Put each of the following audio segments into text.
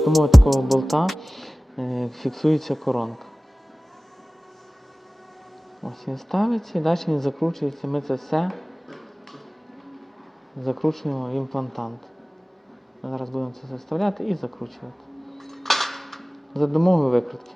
допомогою такого болта е, фіксується коронка. Ось він ставиться і далі він закручується. Ми це все закручуємо в імплантант. Ми зараз будемо це заставляти і закручувати. За допомогою викрутки.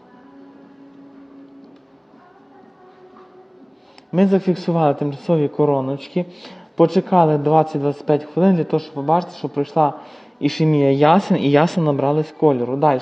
Ми зафіксували тимчасові короночки, почекали 20-25 хвилин для того, щоб побачити, що пройшла ішемія ясен і ясен набрались кольору. Далі.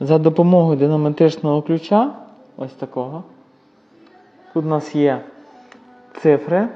За допомогою динаметричного ключа, ось такого. Тут у нас є цифри,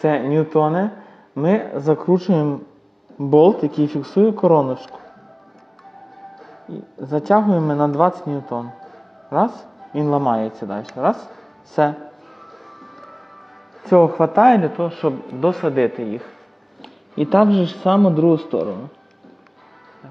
це ньютони. Ми закручуємо болт, який фіксує короночку. І затягуємо на 20 ньютон. Раз, він ламається далі. Раз, все. Цього вистачає для того, щоб досадити їх. І так же ж само другу сторону.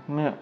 Ми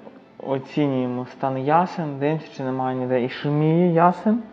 оцінюємо стан ясен, дивимося, чи немає ніде ішемії ясен.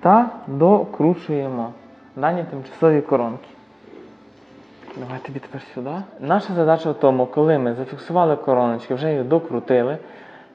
Та докручуємо дані тимчасові коронки. Давай тобі тепер сюди. Наша задача в тому, коли ми зафіксували короночки, вже їх докрутили,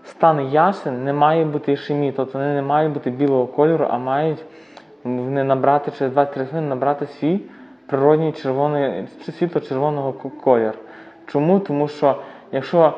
стан ясен не має бути ішемії, тобто вони не мають бути білого кольору, а мають вони набрати через 23 хвилини набрати свій природній червоний світло-червоного ко- колір. Чому? Тому що якщо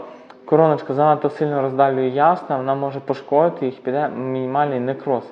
короночка занадто сильно роздалює ясна, вона може пошкодити їх, піде мінімальний некроз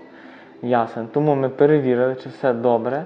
ясен. Тому ми перевірили, чи все добре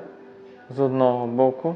з одного боку,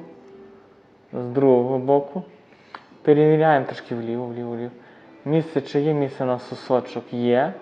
з другого боку. Перевіряємо трошки вліво, вліво, вліво. Місце, чи є місце на сосочок, є.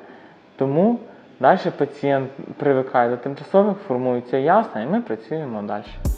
Тому далі пацієнт привикає до тимчасових, формується ясна, і ми працюємо далі.